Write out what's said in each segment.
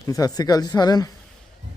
ਸਤਿ ਸ਼੍ਰੀ ਅਕਾਲ ਜੀ ਸਾਰਿਆਂ ਨੂੰ।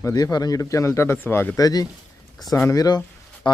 ਵਧੀਆ ਫਾਰਮ YouTube ਚੈਨਲ ਤੁਹਾਡਾ ਸਵਾਗਤ ਹੈ ਜੀ। ਕਿਸਾਨ ਵੀਰੋ,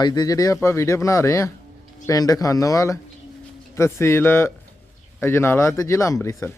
ਅੱਜ ਦੇ ਜਿਹੜੇ ਆਪਾਂ ਵੀਡੀਓ ਬਣਾ ਰਹੇ ਆ ਪਿੰਡ ਖਾਨੋਵਾਲ, ਤਹਿਸੀਲ ਅਜਨਾਲਾ ਤੇ ਜ਼ਿਲ੍ਹਾ ਅੰਮ੍ਰਿਤਸਰ।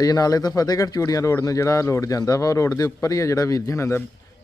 ਅਜਨਾਲੇ ਤੋਂ ਫਤਿਹਗੜ੍ਹ ਚੂੜੀਆਂ ਰੋਡ ਨੂੰ ਜਿਹੜਾ ਰੋਡ ਜਾਂਦਾ ਵਾ, ਉਹ ਰੋਡ ਦੇ ਉੱਪਰ ਹੀ ਆ ਜਿਹੜਾ ਵੀਰ ਜੀ ਦਾ।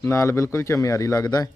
ਨਾਲ ਬਿਲਕੁਲ ਚਮਿਆਰੀ ਲੱਗਦਾ ਹੈ।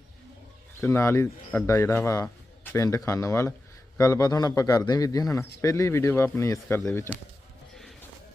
ਤੇ ਨਾਲ ਹੀ ਅੱਡਾ ਜਿਹੜਾ ਵਾ, ਪਿੰਡ ਖਾਨੋਵਾਲ। ਗੱਲਬਾਤ ਹੁਣ ਆਪਾਂ ਕਰਦੇ ਹਾਂ ਵੀਰ ਜੀ ਨਾਲ। ਪਹਿਲੀ ਵੀਡੀਓ ਵਾ ਆਪਣੀ ਇਸ ਘਰ ਦੇ ਵਿੱਚ।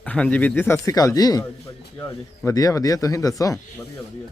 ਹਾਂਜੀ ਵੀਰ ਜੀ ਸਤਿ ਸ਼੍ਰੀ ਅਕਾਲ ਜੀ। ਵਧੀਆ ਵਧੀਆ ਤੁਸੀਂ ਦੱਸੋ? ਵਧੀਆ ਵਧੀਆ।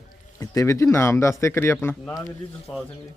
ਤੇ ਵੀਰ ਜੀ ਨਾਮ ਦੱਸ ਤੇ ਕਰੀ ਆਪਣਾ। ਨਾਮ ਵੀਰ ਜੀ ਜਸਪਾਲ ਸਿੰਘ ਜੀ।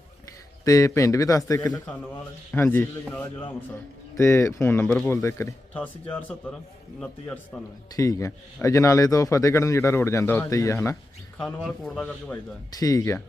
ਤੇ ਪਿੰਡ ਵੀ ਦੱਸ ਤੇ ਕਰੀ। ਖਾਨੋਵਾਲ ਹਾਂਜੀ। ਜ਼ਿਲ੍ਹਾ ਅੰਮ੍ਰਿਤਸਰ। ਤੇ ਫੋਨ ਨੰਬਰ ਬੋਲ ਦੇ ਕਰੀ। 88470 29897 ਠੀਕ ਹੈ। ਅਜਨਾਲੇ ਤੋਂ ਫਤਿਹਗੜ੍ਹ ਨੂੰ ਜਿਹੜਾ ਰੋਡ ਜਾਂਦਾ ਉੱਤੇ ਹੀ ਆ ਹਨਾ? ਖਾਨੋਵਾਲ ਕੋਟ ਦਾ ਕਰਕੇ ਵੱਜਦਾ ਹੈ। ਠੀਕ ਹੈ।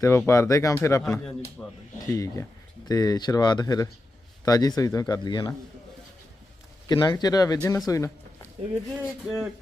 ਤੇ ਵਪਾਰ ਦਾ ਹੀ ਕੰਮ ਫਿਰ ਆਪਣਾ? ਹਾਂਜੀ ਹਾਂਜੀ ਜਸਪਾਲ ਜੀ ਠੀਕ ਹੈ। ਤੇ ਸ਼ੁਰੂਆਤ ਫਿਰ ਤਾਜੀ ਸੂਈ ਤੋਂ ਕਰ ਲਈਏ ਨਾ। ਕਿੰਨਾ ਕੁ ਚਿਰ ਹੋਇਆ ਵੀਰ ਜੀ ਨਾ ਸੂਈ ਨਾ? ਇਹ ਵੀਰ ਜੀ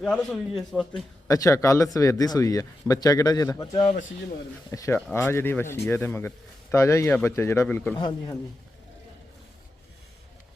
ਗੱਲ ਸੁਣੀ ਜੀ ਇਸ ਵਾਸਤੇ। ਅੱਛਾ ਕੱਲ ਸਵੇਰ ਦੀ ਸੂਈ ਆ। ਬੱਚਾ ਕਿਹੜਾ ਜਿਹਦਾ? ਬੱਚਾ ਵੱਛੀ ਜੀ ਮਗਰ ਜੀ। ਅੱਛਾ ਆ ਜਿਹੜੀ ਵੱਛੀ ਹੈ ਇਹਦੇ ਮਗਰ। ਤਾਜ਼ਾ ਹੀ ਆ ਬੱਚਾ ਜਿਹੜਾ ਬਿਲਕੁਲ। ਹਾਂਜੀ ਹਾਂਜੀ।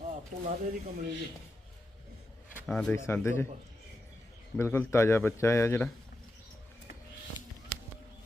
ਆ ਪੋਲਾ ਦੇ ਦੀ ਕਮਰੇ ਜੀ। ਆ ਦੇਖ ਸਕਦੇ ਜੀ। ਬਿਲਕੁਲ ਤਾਜ਼ਾ ਬੱਚਾ ਆ ਜਿਹੜਾ।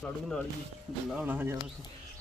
ਸਾਡੂ ਨਾਲ ਹੀ ਗੱਲਾਂ ਹੋਣਾ ਯਾਰ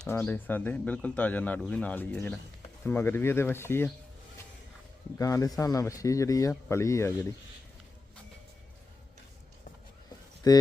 ਆ ਦੇਖ ਸਕਦੇ ਬਿਲਕੁਲ ਤਾਜ਼ਾ ਨਾੜੂ ਵੀ ਨਾਲ ਹੀ ਆ ਜਿਹੜਾ। ਤੇ ਮਗਰ ਵੀ ਇਹਦੇ ਵੱਛੀ ਆ। ਗਾਂ ਦੇ ਹਿਸਾਬ ਨਾਲ ਵੱਛੀ ਜਿਹੜੀ ਆ ਪਲੀ ਆ ਜਿਹੜੀ। ਤੇ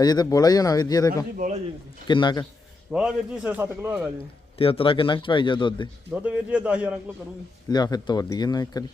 ਅਜੇ ਤੇ ਬੋਲਾ ਹੀ ਹੋਣਾ ਵੀਰ ਜੀ ਇਹਦੇ ਕੋਲ ਹਾਂਜੀ ਬੋਲਾ ਜੀ ਵੀਰ ਜੀ। ਕਿੰਨਾ ਕੁ? ਬੋਲਾ ਵੀਰ ਜੀ 7 ਕਿਲੋ ਹੈਗਾ ਜੀ। ਤੇ ਉਤਰਾ ਕਿੰਨਾ ਕੁ ਚਵਾਈ ਜਾ ਦੁੱਧ? ਦੇ ਦੁੱਧ ਵੀਰ ਜੀ 10 11 ਕਿਲੋ ਕਰੂਗੀ। ਲਿਆ ਫਿਰ ਤੋੜ ਦਈਏ ਨਾ ਇੱਕ ਵਾਰੀ।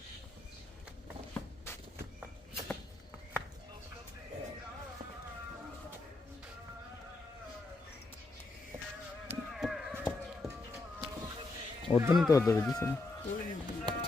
ਨਹੀਂ ਤੋੜ ਦੋ ਵੀਰ ਜੀ ਸਾਨੂੰ।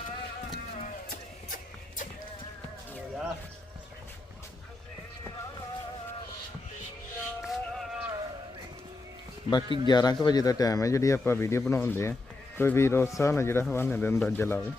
ਬਾਕੀ 11 ਕੁ ਵਜੇ ਦਾ ਟਾਈਮ ਹੈ ਜਿਹੜੀ ਆਪਾਂ ਵੀਡੀਓ ਬਣਾਉਂਦੇ ਆ ਕੋਈ ਵੀਰ ਉਸ ਹਿਸਾਬ ਨਾਲ ਜਿਹੜਾ ਹਵਾਨੇ ਦਾ ਅੰਦਾਜ਼ਾ ਲਾਵੇ।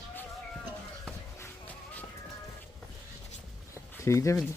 ਠੀਕ ਜੇ ਵੀਰ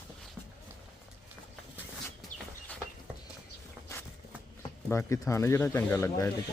ਬਾਕੀ ਥਾਣੇ ਜਿਹੜਾ ਚੰਗਾ ਲੱਗਾ ਇਹਦੇ ਚ।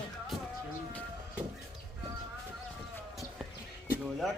ਲੋ ਯਾਰ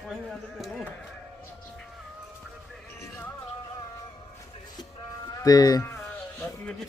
ਤੇ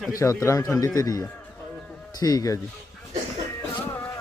ਅੱਛਾ ਉਤਰਾ ਵੀ ਠੰਡੀ ਤੇਰੀ ਆ। ਠੀਕ ਹੈ ਜੀ।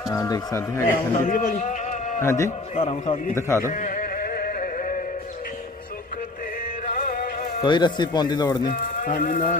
ਹਾਂ ਦੇਖ ਸਕਦੇ ਹੈਗੇ ਠੰਡੀ। ਹਾਂਜੀ। ਧਾਰਾਂ ਖਾ ਦਈਏ। ਦਿਖਾ ਦਿਓ। ਕੋਈ ਰੱਸੀ ਪਾਉਣ ਦੀ ਲੋੜ ਨਹੀਂ। ਹਾਂਜੀ ਨਾ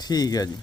ਠੀਕ ਹੈ ਜੀ।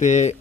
ਤੇ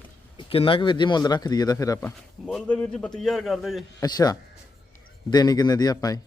ਕਿੰਨਾ ਕੁ ਵੀਰ ਜੀ ਮੁੱਲ ਰੱਖ ਦਈਏ ਦਾ ਫਿਰ ਆਪਾਂ? ਮੁੱਲ ਦੇ ਵੀਰ ਜੀ 32000 ਕਰਦੇ ਜੀ। ਅੱਛਾ। ਦੇਣੀ ਕਿੰਨੇ ਦੀ ਆਪਾਂ ਇਹ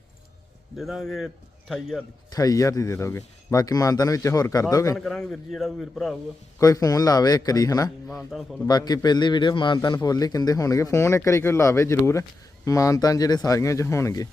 ਦੇ ਦਾਂਗੇ 28000 ਦੀ। 28000 ਦੀ ਦੇ ਦੋਗੇ। ਬਾਕੀ ਮਾਨਤਾਨ ਵਿੱਚ ਹੋਰ ਕਰ ਦੋਗੇ? ਮਾਨਤਾਨ ਕਰਾਂਗੇ ਵੀਰ ਜੀ ਜਿਹੜਾ ਵੀਰ ਭਰਾ ਆਊਗਾ ਕੋਈ ਫੋਨ ਲਾਵੇ ਇੱਕ ਵਾਰੀ ਹਨਾ? ਮਾਨਤਾਨ ਫੁੱਲ ਬਾਕੀ ਪਹਿਲੀ ਵੀਡੀਓ ਮਾਨਤਾਨ ਫੁੱਲ ਹੀ ਕਹਿੰਦੇ ਹੋਣਗੇ। ਫੋਨ ਇੱਕ ਵਾਰੀ ਕੋਈ ਲਾਵੇ ਜ਼ਰੂਰ। ਮਾਨਤਾਨ ਜਿਹੜੇ ਸਾਰੀਆਂ ਚ ਹੋਣਗੇ।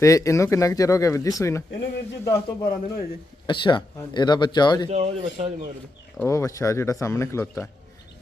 ਤੇ ਇਹਨੂੰ ਕਿੰਨਾ ਕੁ ਚਿਰ ਹੋ ਗਿਆ ਵੀਰ ਜੀ ਸੂਈ ਨਾ? ਇਹਨੂੰ ਵੀਰ ਜੀ 10 ਤੋਂ 12 ਦਿਨ ਹੋਏ ਜੀ। ਅੱਛਾ ਇਹਦਾ ਬੱਚਾ ਹੋ ਜੇ? ਬੱਚਾ ਉਹ ਜੇ ਬੱਚਾ ਜੀ ਮਗਰ। ਉਹ ਬੱਚਾ ਜਿਹੜਾ ਸਾਹਮਣੇ ਖਲੋਤਾ। ਹੈ।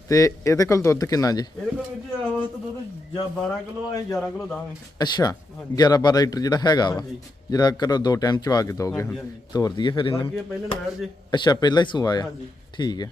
ਤੇ ਇਹਦੇ ਕੋਲ ਦੁੱਧ ਕਿੰਨਾ ਜੀ? ਇਹਦੇ ਕੋਲ ਵੀਰ ਜੀ ਆਹ ਵਕਤ ਦੁੱਧ ਜਾਂ 12 ਕਿਲੋ ਆ 11 ਕਿਲੋ ਦਾਂਗੇ। ਅੱਛਾ 11 12 ਲੀਟਰ ਜਿਹੜਾ ਹੈਗਾ ਵਾ ਹਾਂਜੀ। ਜਿਹੜਾ ਕਰੋ ਦੋ ਟਾਈਮ ਚਵਾ ਕੇ ਦੋਗੇ ਹੁਣ ਹਾਂਜੀ ਤੋਰ ਦਈਏ ਫਿਰ ਇਹਨੂੰ। ਬਾਕੀ ਇਹ ਪਹਿਲੇ ਨਵੈਰ ਜੀ। ਅੱਛਾ ਪਹਿਲਾਂ ਹੀ ਸੂਆ ਆ ਹਾਂਜੀ। ਠੀਕ ਹੈ।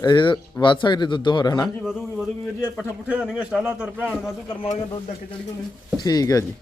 ਇਹ ਵੱਧ ਸਕਦੇ ਦੁੱਧ ਹੋਰ ਹਨਾ? ਹਾਂਜੀ ਵਧੂਗੀ ਵਧੂਗੀ ਵੀਰ ਜੀ ਇਹ ਪੱਠਾ ਪੁੱਠੇ ਆਣੀਆਂ ਸਟਾਲਾ ਤੁਰ ਭਰਾਣ ਦਾ ਤੂੰ ਕਰਮਾਲੀਆਂ ਦੁੱਧ ਡੱਕੇ ਚੜੀ ਹੁੰਦੀ ਠੀਕ ਹੈ ਜੀ।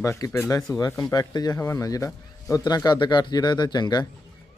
ਬਾਕੀ ਪਹਿਲਾ ਹੀ ਸੂਆ ਕੰਪੈਕਟ ਜਿਹਾ ਹਵਾਨਾ ਜਿਹੜਾ ਉਤਨਾ ਕੱਦ ਕਾਠ ਜਿਹੜਾ ਇਹਦਾ ਚੰਗਾ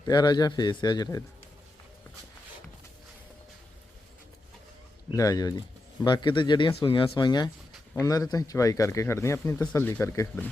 ਪਿਆਰਾ ਜਿਹਾ ਫੇਸ ਹੈ ਜਿਹੜਾ ਇਹਦਾ। ਲੈ ਜਾਓ ਜੀ। ਬਾਕੀ ਤੇ ਜਿਹੜੀਆਂ ਸੂਈਆਂ ਸਵਾਈਆਂ, ਉਹਨਾਂ ਦੇ ਤੁਸੀਂ ਚਵਾਈ ਕਰਕੇ ਖੜਦੀਆਂ ਆਪਣੀ ਤਸੱਲੀ ਕਰਕੇ ਖੜਨੀ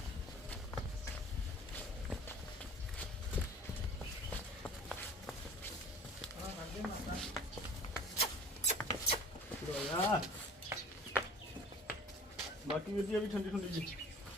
ਬਾਕੀ ਵੀ ਠੰਡੀ ਠੰਡੀ ਜੀ।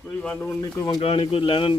ਕੋਈ ਵੰਡ ਵੰਡ ਨਹੀਂ ਕੋਈ ਵੰਗਾ ਨਹੀਂ ਕੋਈ ਲੈਣ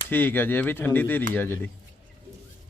ਠੀਕ ਹੈ ਜੀ ਇਹ ਵੀ ਠੰਡੀ ਧੀਰੀ ਆ ਜਿਹੜੀ।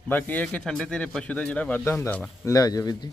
ਬਾਕੀ ਇਹ ਕਿ ਠੰਡੇ ਧੀਰੇ ਪਸ਼ੂ ਦਾ ਜਿਹੜਾ ਵਾਧਾ ਹੁੰਦਾ ਵਾ। ਲੈ ਜਾਓ ਵੀਰ ਜੀ।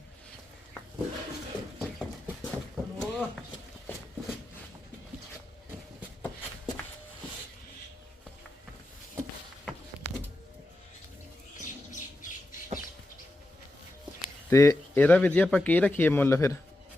ਤੇ ਇਹਦਾ ਵੀਰ ਜੀ ਆਪਾਂ ਕੀ ਰੱਖੀਏ ਮੁੱਲ ਫਿਰ?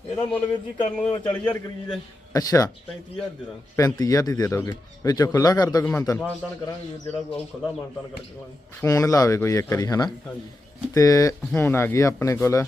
ਇਹਦਾ ਮੁੱਲ ਵੀਰ ਜੀ ਕਰਨ ਨੂੰ 40000 ਕਰੀ ਜੇ ਅੱਛਾ। 35000 ਦੇ ਦਾਂਗੇ। 35000 ਦੀ ਦੇ ਦੋਗੇ। ਵਿੱਚੋਂ ਖੁੱਲਾ ਕਰ ਦੋਗੇ ਮੰਤਨ? ਮਾਨਤਾਨ ਕਰਾਂਗੇ ਵੀਰ ਜਿਹੜਾ ਕੋਈ ਖੁੱਲਾ ਮਾਨਤਾਨ ਕਰਕੇ ਕਰਾਂਗੇ। ਫੋਨ ਲਾਵੇ ਕੋਈ ਇੱਕ ਵਾਰੀ ਹਨਾ? ਹਾਂਜੀ ਤੇ ਹੁਣ ਆ ਗਈ ਆਪਣੇ ਕੋਲ।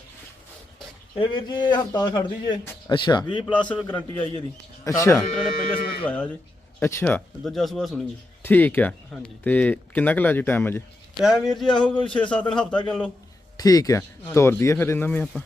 ਇਹ ਵੀਰ ਜੀ ਹਫਤਾ ਖੜਦੀ ਜੇ। ਅੱਛਾ। 20 ਪਲੱਸ ਗਾਰੰਟੀ ਆਈ ਇਹਦੀ। ਅੱਛਾ। ਲੀਟਰ ਨੇ ਪਹਿਲੇ ਸੂਏ ਚ ਆਇਆ ਜੀ। ਅੱਛਾ। ਦੂਜਾ ਸੂਆ ਸੁਣੀ ਜੀ। ਠੀਕ ਹੈ ਹਾਂਜੀ। ਤੇ ਕਿੰਨਾ ਕੁ ਲਾਜੂ ਟਾਈਮ ਅਜੇ ਟਾਈਮ ਵੀਰ ਜੀ ਆਹੋ ਕੋਈ 6-7 ਦਿਨ ਹਫਤਾ ਗਿਣ ਲਓ। ਠੀਕ ਹੈ ਤੋਰ ਦਈਏ ਫਿਰ ਇਹਨਾਂ ਨੂੰ ਆਪਾਂ।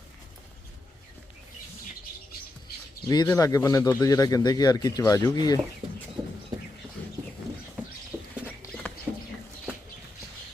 20 ਦੇ ਲਾਗੇ ਬੰਨੇ ਦੁੱਧ ਜਿਹੜਾ ਕਹਿੰਦੇ ਕਿ ਯਾਰ ਕੀ ਚਵਾ ਜੂਗੀ ਇਹ।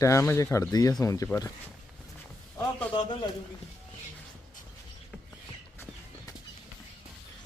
ਟਾਈਮ ਅਜੇ ਖੜਦੀ ਆ ਸੌਣ ਚ ਪਰ ਹਫਤਾ 10 ਦਿਨ ਲੈ ਜੂਗੀ।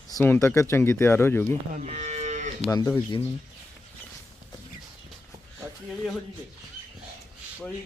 ਸੌਣ ਤੱਕ ਚੰਗੀ ਤਿਆਰ ਹੋ ਹਾਂਜੀ। ਬੰਦ ਹੋ ਜੀ ਨੂੰ ਬਾਕੀ ਇਹ ਵੀ ਇਹੋ ਜੀ ਜੇ। ਕੋਈ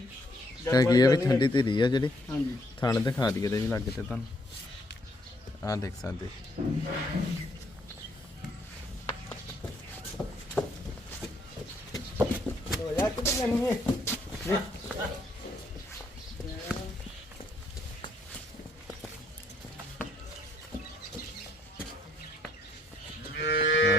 ਹੈਗੀ ਆ ਵੀ ਠੰਡੀ ਧੀਰੀ ਆ ਜਿਹੜੀ। ਹਾਂਜੀ। ਥਣ ਦਿਖਾ ਦਈਏ ਤੇ ਵੀ ਲੱਗੇ ਤੇ ਤੁਹਾਨੂੰ। ਆਹ ਦੇਖ ਸਕਦੇ।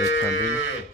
ਕਿੱਥੇ।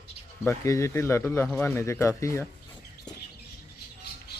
ਬਾਕੀ ਜੇ ਢਿੱਲਾ ਢੁੱਲਾ ਹਵਾਨੇ ਚ ਕਾਫੀ ਆ।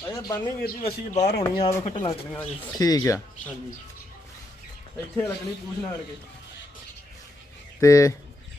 ਅਜੇ ਬੰਨੀ ਵੀਰ ਜੀ ਵਸੀ ਬਾਹਰ ਹੋਣੀ ਆ ਵੇਖੋ ਢਲਾਂ ਕਰੀਆਂ ਜੀ ਠੀਕ ਆ। ਹਾਂਜੀ। ਇੱਥੇ ਲੱਗਣੀ ਪੂਛ ਨਾਲ ਕੇ। ਤੇ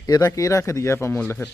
ਇਹਦਾ ਕੀ ਰੱਖਦੀ ਆ ਆਪਾਂ ਮੁੱਲ ਫਿਰ?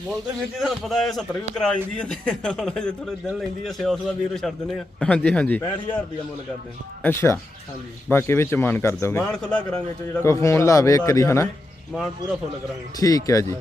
ਮੁੱਲ ਤੇ ਵੀਰ ਜੀ ਤੁਹਾਨੂੰ ਪਤਾ ਹੈ 70 ਵੀ ਕਰਾ ਜਾਂਦੀ ਹੈ ਤੇ ਹੁਣ ਜੇ ਥੋੜੇ ਦਿਨ ਲੈਂਦੀ ਹੈ ਸਿਆਸ ਦਾ ਵੀਰ ਛੱਡ ਦਿੰਦੇ ਆ। ਹਾਂਜੀ ਹਾਂਜੀ। 65000 ਰੁਪਇਆ ਮੁੱਲ ਕਰਦੇ ਆ ਅੱਛਾ। ਹਾਂਜੀ। ਬਾਕੀ ਵਿੱਚ ਮਾਨ ਕਰ ਦੋਗੇ। ਮਾਨ ਖੁੱਲਾ ਕਰਾਂਗੇ ਚ ਜਿਹੜਾ ਕੋਈ ਕੋਈ ਫੋਨ ਲਾਵੇ ਇੱਕ ਵਾਰੀ ਹਨਾ? ਕੇ ਮਾਨ ਪੂਰਾ ਫੁੱਲ ਕਰਾਂਗੇ। ਠੀਕ ਹੈ ਜੀ।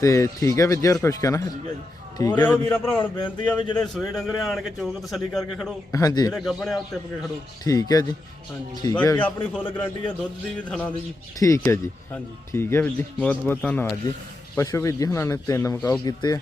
ਤੇ ਠੀਕ ਹੈ ਵੀਰ ਜੀ ਹੋਰ ਕੁਝ ਕਹਿਣਾ? ਠੀਕ ਹੈ ਜੀ। ਠੀਕ ਉਹ ਵੀਰਾ। ਭਰਾਵਾਂ ਨੂੰ ਬੇਨਤੀ ਆ ਵੀ ਜਿਹੜੇ ਸੂਏ ਡੰਗਰੇ ਆਣ ਕੇ ਚੋਕ ਤਸੱਲੀ ਕਰਕੇ ਖੜੋ ਹਾਂਜੀ। ਜਿਹੜੇ ਗੱਬਣੇ ਆ ਉਹ ਟਿਪ ਕੇ ਖੜੋ। ਠੀਕ ਹੈ ਜੀ। ਹਾਂਜੀ। ਠੀਕ ਹੈ ਬਾਕੀ। ਆਪਣੀ ਫੁੱਲ ਗਾਰੰਟੀ ਹੈ ਦੁੱਧ ਦੀ ਵੀ ਥਣਾ ਦੀ ਜੀ ਠੀਕ ਹੈ ਜੀ। ਹਾਂਜੀ। ਠੀਕ ਹੈ ਵੀਰ ਜੀ। ਬਹੁਤ ਬਹੁਤ ਧੰਨਵਾਦ ਜੀ। ਪਸ਼ੂ ਵੀਰ ਜੀ ਹੁਣਾਂ ਨੇ ਤਿੰਨ ਮਕਾਓ ਕੀਤੇ ਆ।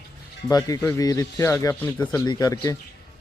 ਬਾਕੀ ਕੋਈ ਵੀਰ ਇੱਥੇ ਆ ਗਿਆ ਆਪਣੀ ਤਸੱਲੀ ਕਰਕੇ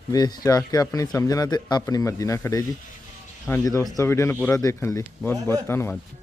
ਵੇਚ ਚਾਹ ਕੇ ਆਪਣੀ ਸਮਝਣਾ ਤੇ ਆਪਣੀ ਮਰਜ਼ੀ ਨਾਲ ਖੜੇ ਜੀ। ਹਾਂਜੀ ਦੋਸਤੋ ਵੀਡੀਓ ਨੂੰ ਪੂਰਾ ਦੇਖਣ ਲਈ ਬਹੁਤ ਬਹੁਤ ਧੰਨਵਾਦ ਜੀ।